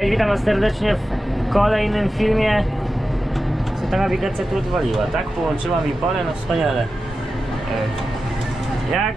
Witam Was serdecznie w kolejnym filmie. Co ta nawigacja tu odwaliła, tak? Połączyła mi pole, no wspaniale. E, Jak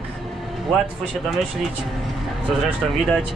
łatwo się domyślić, co zresztą widać,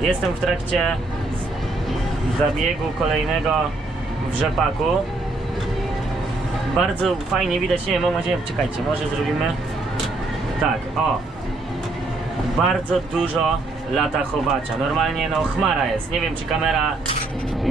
jestem w trakcie zabiegu kolejnego w rzepaku. Bardzo fajnie widać, nie wiem, mam nadzieję, czekajcie, może zrobimy tak, o, bardzo dużo lata chowacza. Normalnie no chmara jest. Nie wiem czy kamera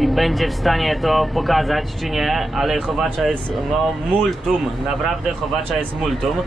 będzie w stanie to pokazać czy nie, ale chowacza jest no multum. Naprawdę chowacza jest multum.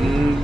Mm,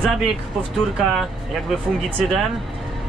Zabieg powtórka jakby fungicydem.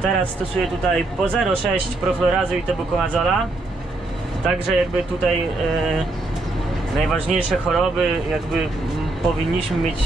Teraz stosuję tutaj po 0,6 prochlorazu i tebukonazola. Także jakby tutaj e, najważniejsze choroby jakby mm, powinniśmy mieć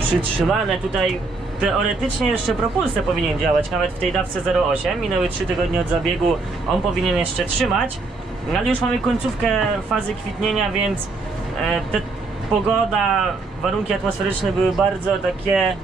przytrzymane tutaj teoretycznie jeszcze propulsę powinien działać, nawet w tej dawce 0,8 minęły 3 tygodnie od zabiegu, on powinien jeszcze trzymać. Ale już mamy końcówkę fazy kwitnienia, więc e, te pogoda, warunki atmosferyczne były bardzo takie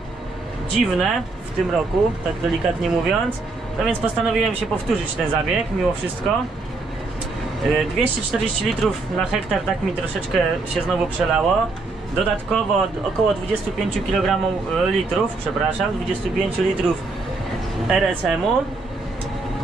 dziwne w tym roku, tak delikatnie mówiąc. No więc postanowiłem się powtórzyć ten zabieg mimo wszystko. E, 240 litrów na hektar tak mi troszeczkę się znowu przelało. Dodatkowo około 25 kg litrów, przepraszam, 25 litrów RSM-u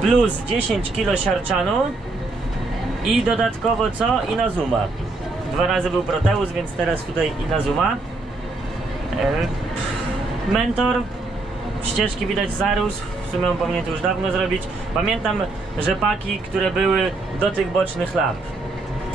plus 10 kg siarczanu i dodatkowo co? Inazuma. Dwa razy był Proteus, więc teraz tutaj Inazuma. E, Mentor, ścieżki widać zarósł, w sumie on powinien to już dawno zrobić. Pamiętam rzepaki, które były do tych bocznych lamp,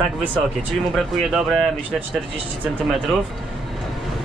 tak wysokie, czyli mu brakuje dobre, myślę 40 cm.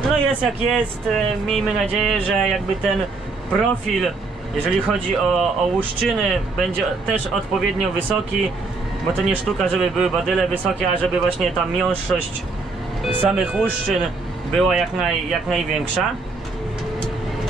No jest jak jest, e, miejmy nadzieję, że jakby ten profil, jeżeli chodzi o, o łuszczyny, będzie też odpowiednio wysoki, bo to nie sztuka, żeby były badyle wysokie, a żeby właśnie ta miąższość samych łuszczyn była jak, naj, jak największa.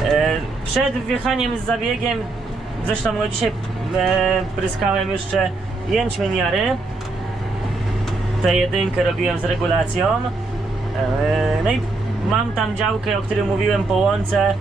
E, Przed wjechaniem z zabiegiem, zresztą no dzisiaj e, pryskałem jeszcze jęczmieniary. Tę jedynkę robiłem z regulacją. E, No i mam tam działkę, o której mówiłem po łące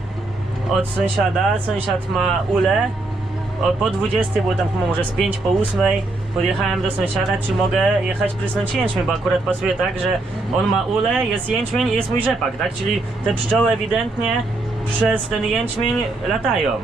od sąsiada. Sąsiad ma ule. O, po 20 było tam może z 5 po 8 podjechałem do sąsiada, czy mogę jechać prysnąć jęczmień, bo akurat pasuje tak, że on ma ule, jest jęczmień i jest mój rzepak, tak? Czyli te pszczoły ewidentnie przez ten jęczmień latają.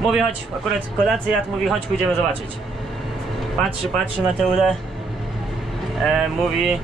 Mówię, chodź, akurat kolację jadł, mówi, chodź, pójdziemy zobaczyć. Patrzy, patrzy na te ule, e, mówi,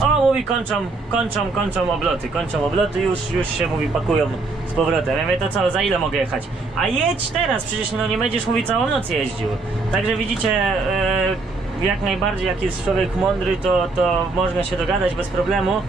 o, mówi, kończą, kończą, kończą obloty, kończą obloty, już, już się, mówi, pakują z powrotem. Ja mówię, to co, za ile mogę jechać? A jedź teraz, przecież no nie będziesz, mówi, całą noc jeździł. Także widzicie, e, jak najbardziej, jak jest człowiek mądry, to, to można się dogadać bez problemu.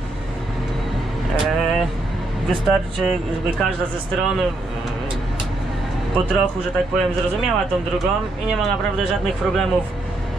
E, wystarczy, żeby każda ze stron e, po trochu, że tak powiem, zrozumiała tą drugą i nie ma naprawdę żadnych problemów.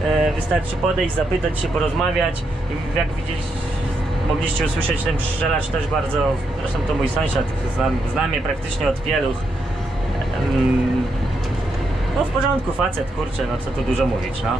E, Wystarczy podejść, zapytać się, porozmawiać. Jak widzieliście, mogliście usłyszeć, ten pszczelarz też bardzo, zresztą to mój sąsiad, znam, znam mnie praktycznie od pieluch. No w porządku, facet, kurczę, no co tu dużo mówić, no.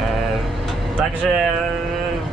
E, Także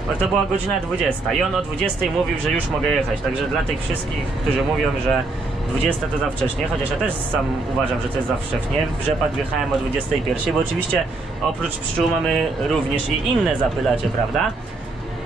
e, to była godzina 20 i on o 20 mówił, że już mogę jechać. Także dla tych wszystkich, którzy mówią, że 20 to za wcześnie, chociaż ja też sam uważam, że to jest za wcześnie. W rzepak wjechałem o 21, bo oczywiście oprócz pszczół mamy również i inne zapylacze, prawda?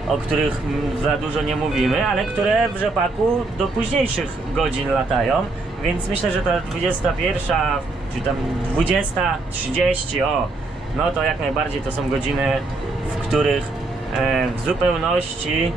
O których za dużo nie mówimy, ale które w rzepaku do późniejszych godzin latają. Więc myślę, że ta 21 czy tam 20.30, o, no to jak najbardziej to są godziny, w których e, w zupełności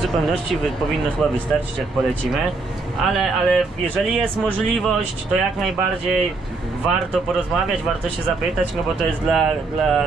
w zupełności powinno chyba wystarczyć jak polecimy, ale, ale jeżeli jest możliwość, to jak najbardziej warto porozmawiać, warto się zapytać, no bo to jest dla, dla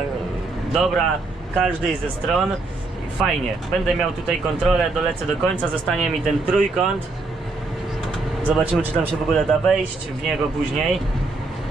dobra każdej ze stron. Fajnie, będę miał tutaj kontrolę, dolecę do końca, zostanie mi ten trójkąt. Zobaczymy, czy tam się w ogóle da wejść w niego później.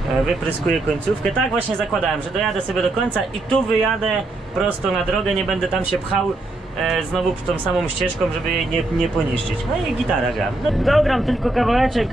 E, Wypryskuję końcówkę. Tak właśnie zakładałem, że dojadę sobie do końca i tu wyjadę prosto na drogę, nie będę tam się pchał e, znowu tą samą ścieżką, żeby jej nie, nie poniszczyć. No i gitara gram. No, dogram tylko kawałeczek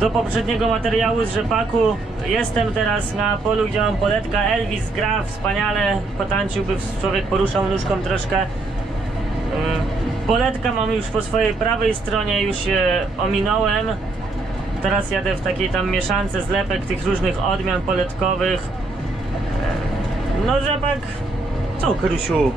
do poprzedniego materiału z rzepaku. Jestem teraz na polu, gdzie mam poletka. Elvis gra wspaniale, potańczyłby, człowiek poruszał nóżką troszkę. Yy, Poletka mam już po swojej prawej stronie, już się ominąłem. Teraz jadę w takiej tam mieszance zlepek tych różnych odmian poletkowych. No rzepak... Co, Krysiu?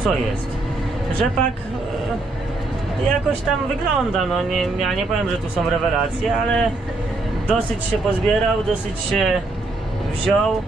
Co jest? Rzepak e, jakoś tam wygląda, no nie, ja nie powiem, że tu są rewelacje, ale dosyć się pozbierał, dosyć się wziął.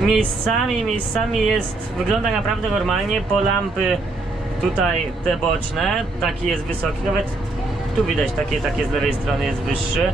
E, miejscami, miejscami jest, wygląda naprawdę normalnie, po lampy tutaj te boczne, taki jest wysoki, nawet tu widać takie, takie z lewej strony jest wyższy.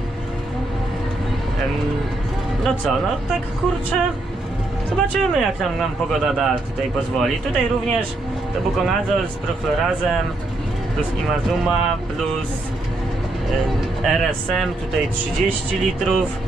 No co, no tak kurczę, zobaczymy jak nam, nam pogoda da tutaj pozwoli. Tutaj również to bukonazol z prochlorazem, plus imazuma, plus em, RSM, tutaj 30 litrów.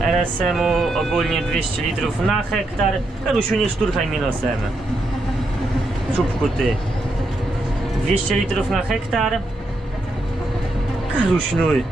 RSM-u ogólnie 200 litrów na hektar. Karusiu, nie szturchaj mnie nosem. Czubku ty. 200 litrów na hektar. Karuśnuj.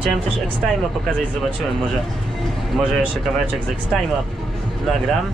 Chciałem też X-Time'a pokazać, zobaczyłem, może, może jeszcze kawałeczek z X-Time'a nagram.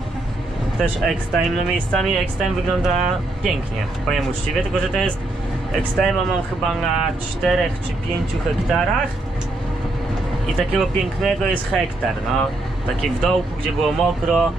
Też X-Time, no miejscami X-Time wygląda pięknie, powiem uczciwie, tylko że to jest X-Time'a mam chyba na 4 czy 5 hektarach i takiego pięknego jest hektar, no. Taki w dołku, gdzie było mokro,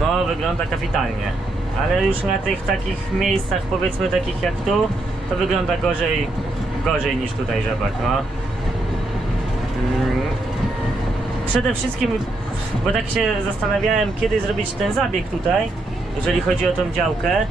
no wygląda kapitalnie. Ale już na tych takich miejscach, powiedzmy takich jak tu, to wygląda gorzej, gorzej niż tutaj rzepak, no. Przede wszystkim, bo tak się zastanawiałem, kiedy zrobić ten zabieg tutaj, jeżeli chodzi o tą działkę.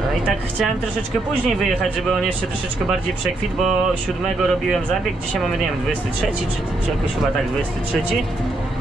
No i tak chciałem troszeczkę później wyjechać, żeby on jeszcze troszeczkę bardziej przekwitł, bo 7 robiłem zabieg, dzisiaj mamy, nie wiem, 23, czy, czy jakoś chyba tak 23,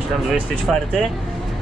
czy tam 24,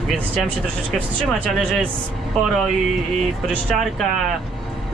więc chciałem się troszeczkę wstrzymać, ale że jest sporo i, i pryszczarka,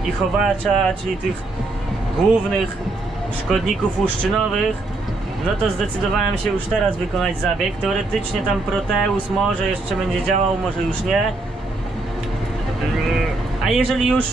i chowacza, czyli tych głównych szkodników łuszczynowych, no to zdecydowałem się już teraz wykonać zabieg. Teoretycznie tam Proteus może jeszcze będzie działał, może już nie. Mm, A jeżeli już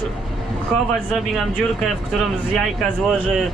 chować zrobi nam dziurkę, w którą z jajka złoży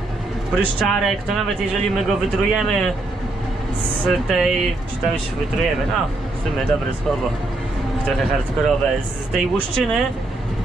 pryszczarek, to nawet jeżeli my go wytrujemy z tej, czy tam się wytrujemy, no w sumie dobre słowo, trochę hardkorowe, z tej łuszczyny,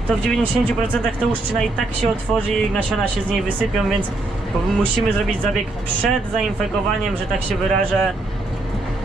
to w 90% ta łuszczyna i tak się otworzy i nasiona się z niej wysypią, więc musimy zrobić zabieg przed zainfekowaniem, że tak się wyrażę,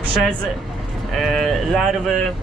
przez e, larwy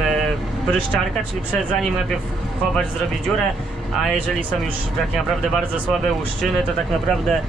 e, czyli przed zanim najpierw chować zrobi dziurę, a jeżeli są już takie naprawdę bardzo słabe łuszczyny, to tak naprawdę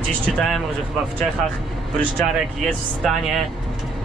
gdzieś czytałem, że chyba w Czechach pryszczarek jest w stanie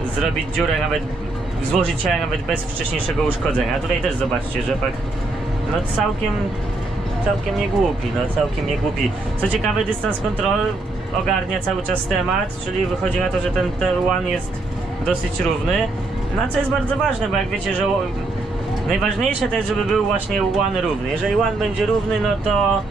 zrobić dziurę nawet, złożyć ciało nawet bez wcześniejszego uszkodzenia. Tutaj też zobaczcie, że tak no całkiem, całkiem nie głupi, no całkiem nie głupi. Co ciekawe, dystans kontrol ogarnia cały czas temat, czyli wychodzi na to, że ten T1 jest dosyć równy. No co jest bardzo ważne, bo jak wiecie, że najważniejsze to jest, żeby był właśnie one równy. Jeżeli one będzie równy, no to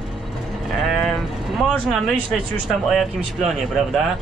em, można myśleć już tam o jakimś plonie, prawda?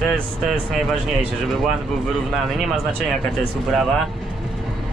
To jest, to jest najważniejsze, żeby one był wyrównany. Nie ma znaczenia jaka to jest uprawa.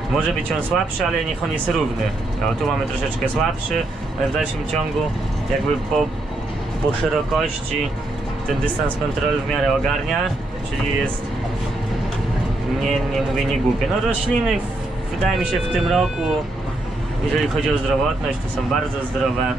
Może być on słabszy, ale niech on jest równy. No tu mamy troszeczkę słabszy, w dalszym ciągu jakby po, po szerokości ten dystans kontrol w miarę ogarnia, czyli jest nie, nie mówię nie głupie. No rośliny wydaje mi się w tym roku, jeżeli chodzi o zdrowotność, to są bardzo zdrowe.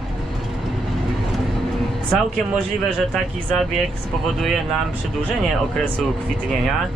Całkiem możliwe, że taki zabieg spowoduje nam przedłużenie okresu kwitnienia.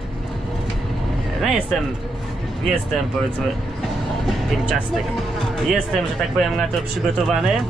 No jestem, jestem powiedzmy pięciastek. Jestem, że tak powiem, na to przygotowany. E,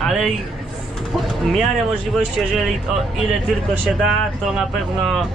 ale w miarę możliwości, jeżeli o ile tylko się da, to na pewno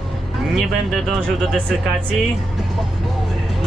nie będę dążył do desykacji.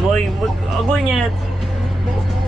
Moi, ogólnie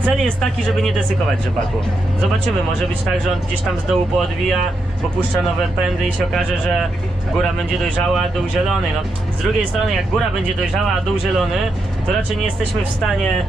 cel jest taki, żeby nie desykować rzepaku. Zobaczymy, może być tak, że on gdzieś tam z dołu poodbija, popuszcza nowe pędy i się okaże, że góra będzie dojrzała, a dół zielony. No, z drugiej strony, jak góra będzie dojrzała, a dół zielony, to raczej nie jesteśmy w stanie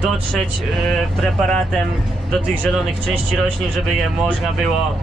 dotrzeć e, preparatem do tych zielonych części roślin, żeby je można było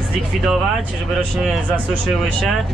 zlikwidować, żeby rośliny zasuszyły się. E,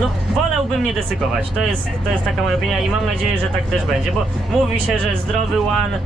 no, wolałbym nie desykować. To jest, to jest taka moja opinia i mam nadzieję, że tak też będzie, bo mówi się, że zdrowy one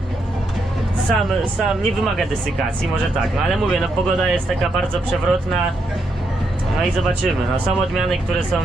sam, sam nie wymaga desykacji, może tak, no ale mówię, no pogoda jest taka bardzo przewrotna. No i zobaczymy. No, są odmiany, które są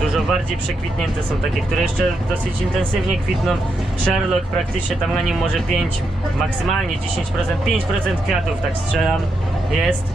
dużo bardziej przekwitnięte, są takie, które jeszcze dosyć intensywnie kwitną. Sherlock praktycznie tam na nim może 5, maksymalnie 10%, 5% kwiatów, tak strzelam, jest.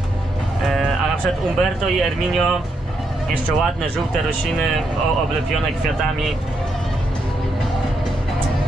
E, a na przykład Umberto i Erminio Jeszcze ładne, żółte rośliny oblepione kwiatami.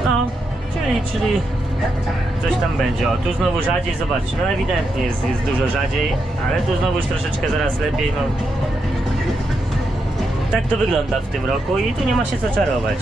No, czyli, czyli coś tam będzie. O, tu znowu rzadziej, zobaczcie, no ewidentnie jest, jest dużo rzadziej, ale tu znowu już troszeczkę zaraz lepiej, no. Tak to wygląda w tym roku i tu nie ma się co czarować.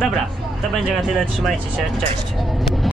Dobra, to będzie na tyle, trzymajcie się, cześć.